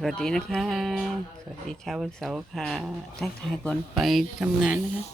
สวัสดีนะคะ สวัสดีเช้าวันเสาร์ค่ะทักทายก่อนไปทำงานนะคะ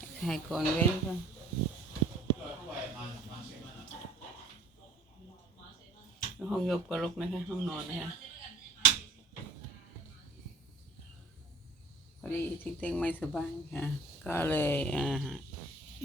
ทักทายก่อนเว้นก่อนห้องยบก็ลุกนะคะ ห้องนอนนะคะพอดีทิ้งเต้งไม่สบายค่ะ ก็เลยอ่า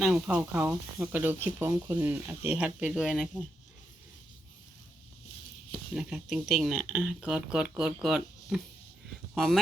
นั่งเฝ้าเขาแล้วก็ดูคลิปของคุณอติพัฒน์ไปด้วยนะคะ นะคะติ้งๆนะอะกดกดกดกดหอมไหม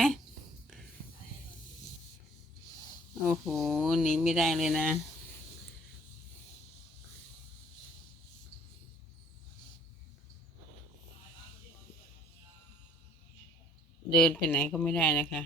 โอ้โหหนีไม่ได้เลยนะเดินไปไหนก็ไม่ได้นะคะ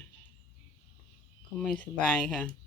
ก็ไม่สบายค่ะ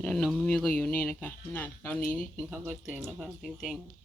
แล้วหนูมิวก็อยู่นี่นะคะน่ะเรานี้นิดนึงเขาก็ตื่นแล้วก็เต้งๆ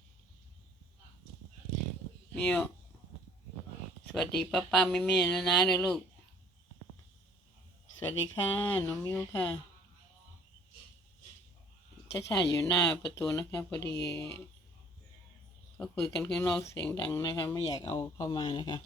มิวสวัสดีป้าป้าแม่แม่นะนะเด้อลูก สวัสดีค่ะหนูมิวค่ะช้าๆอยู่หน้าประตูนะคะพอดี ก็คุยกันข้างนอกเสียงดังนะคะ ไม่อยากเอาเข้ามานะคะ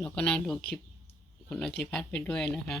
เราก็นั่งดูคลิปคุณอธิพัฒน์ไปด้วยนะคะ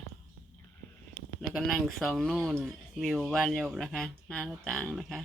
แล้วก็นั่งสองนู่นวิวบ้านโยบนะคะ หน้าต่างนะคะ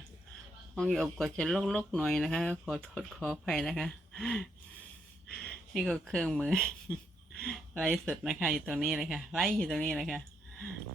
ห้องโยบก็จะลกๆหน่อยนะคะ ขอโทษขออภัยนะคะ นี่ก็เครื่องมือไลฟ์สดนะคะอยู่ตรงนี้เลยค่ะไลฟ์อยู่ตรงนี้เลยค่ะ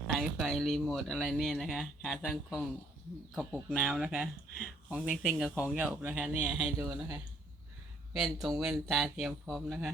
สายไฟรีโมทอะไรเนี่ยนะคะขาตั้งกล้องกระปุกน้ำนะคะ ของเซ็งๆกับของโยบนะคะ เนี่ยให้ดูนะคะแว่นตรงแว่นตาเตรียมพร้อมนะคะ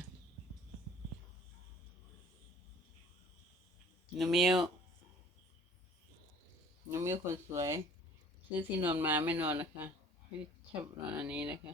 นมิว น้องมิวคนสวย ซื้อที่นอนมาไม่นอนนะคะ ไม่ชอบนอนอันนี้นะคะ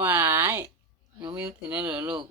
วายน้องมิวถึงแล้วเหรอลูก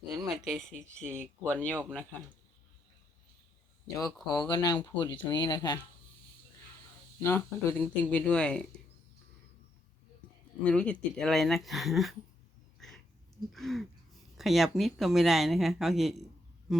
ตื่นมาเตะสีสีกวนโยบนะคะเดี๋ยวขอก็นั่งพูดอยู่ตรงนี้นะคะเนาะก็ดูตึงๆไปด้วย ไม่รู้จะติดอะไรนะคะ ขยับนิดก็ไม่ได้นะคะ เขาจะ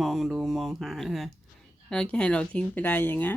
มองดูมองหานะคะ เราจะให้เราทิ้งไปได้ยังไง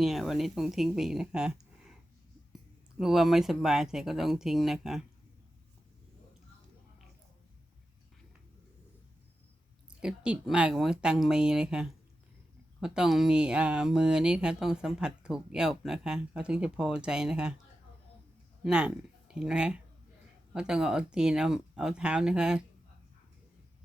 เนี่ย วันนี้ต้องทิ้งไปนะคะ รู้ว่าไม่สบายแต่ก็ต้องทิ้งนะคะ ก็ติดมากกว่าตังเมเลยค่ะเขาต้องมีอ่ามือนี่ค่ะ ต้องสัมผัสถูกเยบนะคะเขาถึงจะพอใจนะคะนั่นเห็นไหมเขาต้องเอาตีนเอาเอาเท้านะคะ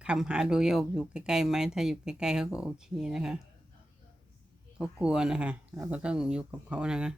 คำหาดูโยบอยู่ใกล้ๆไหมถ้าอยู่ใกล้ๆเขาก็โอเคนะคะ เขากลัวนะคะ เราก็ต้องอยู่กับเขานะคะ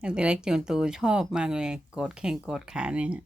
ตั้งแต่เล็กจนโตชอบมากเลย กอดแข้งกอดขาเนี่ย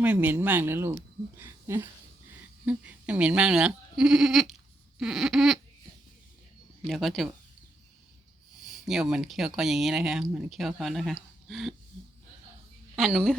ไม่เหม็นมากนะลูก ไม่เหม็นมากเหรอเดี๋ยวก็จะเยี่ยวมันเคี้ยวก็อย่างนี้นะคะ มันเคี้ยวเขานะคะอะหนูไม่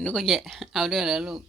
หนูก็จะเอาด้วยเหรอลูก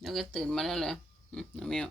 แล้วก็ตื่นมาแล้วเหรอ น้องเมียว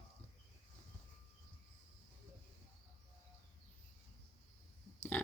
อะ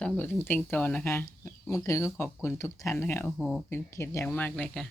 สองดูเต็งๆจอนะคะ เมื่อคืนก็ขอบคุณทุกท่านนะคะ โอ้โห เป็นเกียรติอย่างมากเลยค่ะ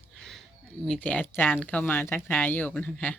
มีแต่อาจารย์เข้ามาทักทายโยบนะคะ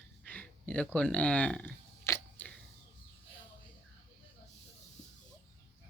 มีแต่คนเอ่อ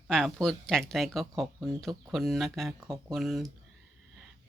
ป่าพูดจากใจก็ขอบคุณทุกคนนะคะ ขอบคุณ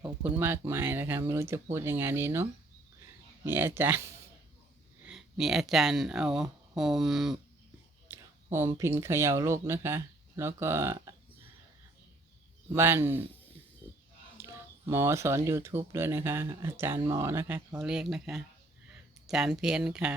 ขอบคุณมากมายนะคะ ไม่รู้จะพูดยังไงดีเนาะ มีอาจารย์มีอาจารย์เอาโฮมโฮมพินเขย่าลูกนะคะ แล้วก็บ้านหมอสอน YouTube ด้วยนะคะ อาจารย์หมอนะคะเขาเรียกนะคะ อาจารย์เพี้ยนค่ะ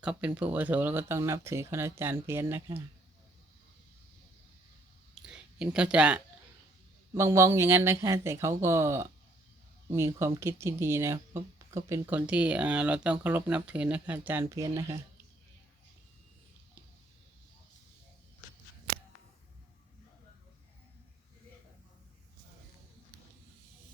เขาเป็นผู้อาวุโสแล้วก็ต้องนับถือเขาอาจารย์เพี้ยนนะคะ เห็นเขาจะบองๆอย่างนั้นนะคะ แต่เขาก็มีความคิดที่ดีนะเขา ก็เป็นคนที่เราต้องเคารพนับถือนะคะอาจารย์เพี้ยนนะคะ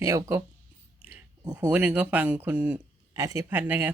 เดี๋ยวก็หูหนึ่งก็ฟังคุณอาศิพัฒน์นะคะ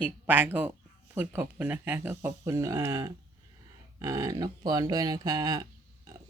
อีกปากก็พูดขอบคุณนะคะ ก็ขอบคุณอ่าอ่านกปอนด้วยนะคะ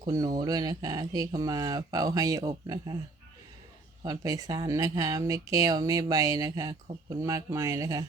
คุณหนูด้วยนะคะ ที่เขามาเฝ้าให้อบนะคะ พรไพศาลนะคะแม่แก้วแม่ใบนะคะ ขอบคุณมากมายนะคะ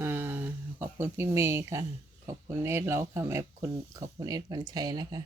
อ่าขอบคุณพี่เมย์ค่ะ ขอบคุณเอสแล้วค่ะแอบคุณขอบคุณเอสวันชัยนะคะ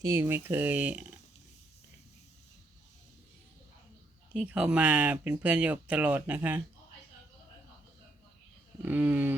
ที่ไม่เคย ที่เข้ามาเป็นเพื่อนโยบตลอดนะคะ อืม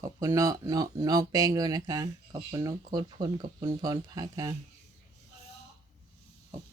ขอบคุณน้องน้องน้องแป้งด้วยนะคะ ขอบคุณน้องโคตรพลขอบคุณพรพักค่ะ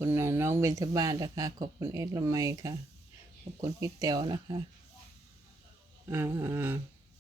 คุณน้องเบญจบ้านนะคะ ขอบคุณเอสละไมค่ะ ขอบคุณพี่แต๋วนะคะ อ่า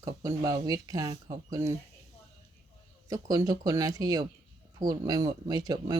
ขอบคุณบาวิทย์ค่ะ ขอบคุณ ทุกคนทุกคนนะที่หยบพูดไม่หมดไม่จบไม่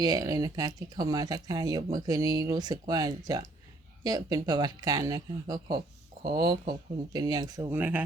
แย่เลยนะคะ ที่เข้ามาทักทายหยบเมื่อคืนนี้รู้สึกว่าจะเยอะเป็นประวัติการนะคะ ก็ขอบขอขอบคุณเป็นอย่างสูงนะคะ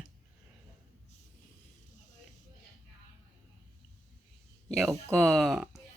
หยบก็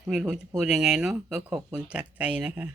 ไม่รู้จะพูดยังไงเนาะก็ขอบคุณจากใจนะคะ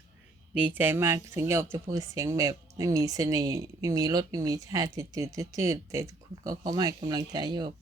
ดีใจมากถึงหยบจะพูดเสียงแบบไม่มีเสน่ห์ไม่มีรสไม่มีชาติจืดๆจืดๆแต่ทุกคนก็เข้ามาให้กำลังใจหยบ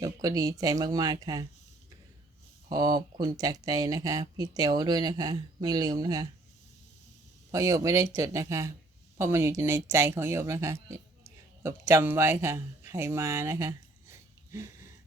ยบก็ดีใจมากๆค่ะ ขอบคุณจากใจนะคะ พี่แต๋วด้วยนะคะ ไม่ลืมนะคะ เพราะโยบไม่ได้จดนะคะ เพราะมันอยู่ในใจของโยบนะคะโยบจำไว้ค่ะ ใครมานะคะ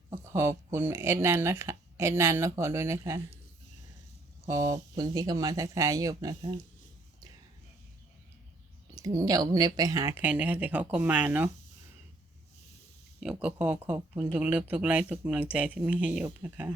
ก็ขอบคุณเอ็ดนันนะคะเอ็ดนันแล้วขอด้วยนะคะ ขอบคุณที่เข้ามาทักทายโยบนะคะ ถึงโยบไม่ไปหาใครนะคะ แต่เขาก็มาเนาะโยบก็ขอขอบคุณทุกเลือบทุกไลค์ทุกกำลังใจที่มีให้โยบนะคะ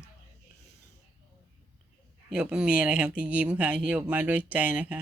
โยบไม่มีอะไรครับที่ยิ้มค่ะโยบมาด้วยใจนะคะ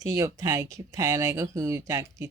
ที่โยบถ่ายคลิปถ่ายอะไรก็คือจากจิต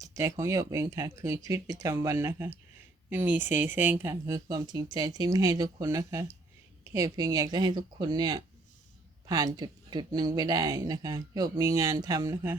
จิตใจของโยบเองค่ะ คือชีวิตประจำวันนะคะ ไม่มีเสแสร้งค่ะ คือความจริงใจที่ไม่ให้ทุกคนนะคะ เพียงอยากจะให้ทุกคนเนี่ย ผ่านจุดจุดหนึ่งไปได้นะคะโยบมีงานทำนะคะ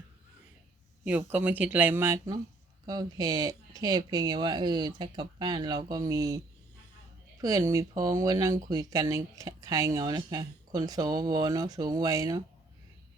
โยบก็ไม่คิดอะไรมากเนาะก็แค่แค่เพียงแค่ว่า เออถ้ากลับบ้านเราก็มีเพื่อนมีพ้องว่านั่งคุยกันในคลายเหงานะคะ คนโสวเนาะสูงวัยเนาะ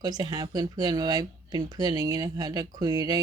ก็จะหาเพื่อนเพื่อนมาไว้เป็นเพื่อนอย่างนี้นะคะ ได้คุยได้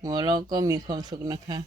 หัวเราก็มีความสุขนะคะ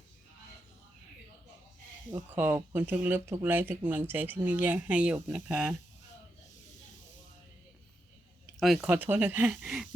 ขอบคุณทุกเลิฟทุกไลค์ทุกกำลังใจที่มีให้หยบนะคะโอ้ยขอโทษนะคะ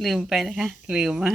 ลืมไปนะคะ ลืมว่า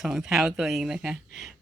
สองเท้าตัวเองนะคะ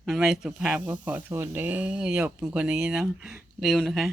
มันไม่สุภาพก็ขอโทษเด้อหยบเป็นคนอย่างนี้เนาะลืมนะคะ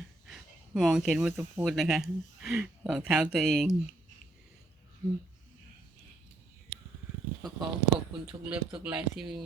มองเห็นว่าจะพูดนะคะ สองเท้าตัวเองก็ขอขอบคุณทุกเลิฟทุกไลค์ที่มี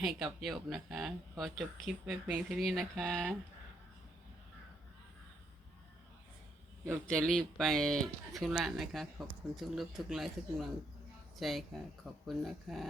ให้กับโยบนะคะ ขอจบคลิปไว้เพียงเท่านี้นะคะโยบจะรีบไปธุระนะคะ ขอบคุณทุกเลิฟทุกไลค์ทุกกำลังใจค่ะ ขอบคุณนะคะ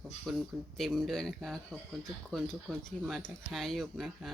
ขอบคุณคุณเต็มด้วยนะคะ ขอบคุณทุกคนทุกคนที่มาทักทายโยบนะคะ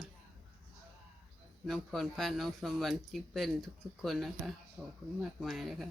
น้องพรพัฒน้องสมวันจิ๊ปเปิลทุก ๆ คนนะคะ ขอบคุณมากมายนะคะ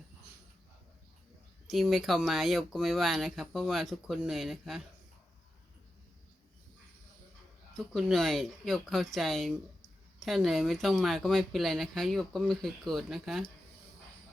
ที่ไม่เข้ามาโยบก็ไม่ว่านะคะ เพราะว่าทุกคนเหนื่อยนะคะ ทุกคนเหนื่อยโยบเข้าใจ ถ้าเหนื่อยไม่ต้องมาก็ไม่เป็นไรนะคะโยบก็ไม่เคยโกรธนะคะ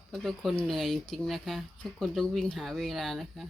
เพราะทุกคนเหนื่อยจริง ๆนะคะ ทุกคนต้องวิ่งหาเวลานะคะ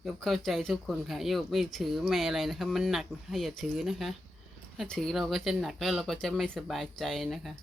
โยบเข้าใจทุกคนค่ะโยบไม่ถือไม่อะไรนะคะ มันหนักนะคะอย่าถือนะคะ ถ้าถือเราก็จะหนักแล้วเราก็จะไม่สบายใจนะคะ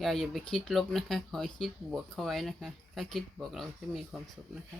อย่าอย่าไปคิดลบนะคะ ขอคิดบวกเข้าไว้นะคะ ถ้าคิดบวกเราจะมีความสุขนะคะ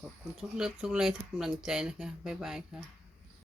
ขอบคุณทุกเลือบทุกเลยทุกกำลังใจนะคะ บ๊ายบายค่ะ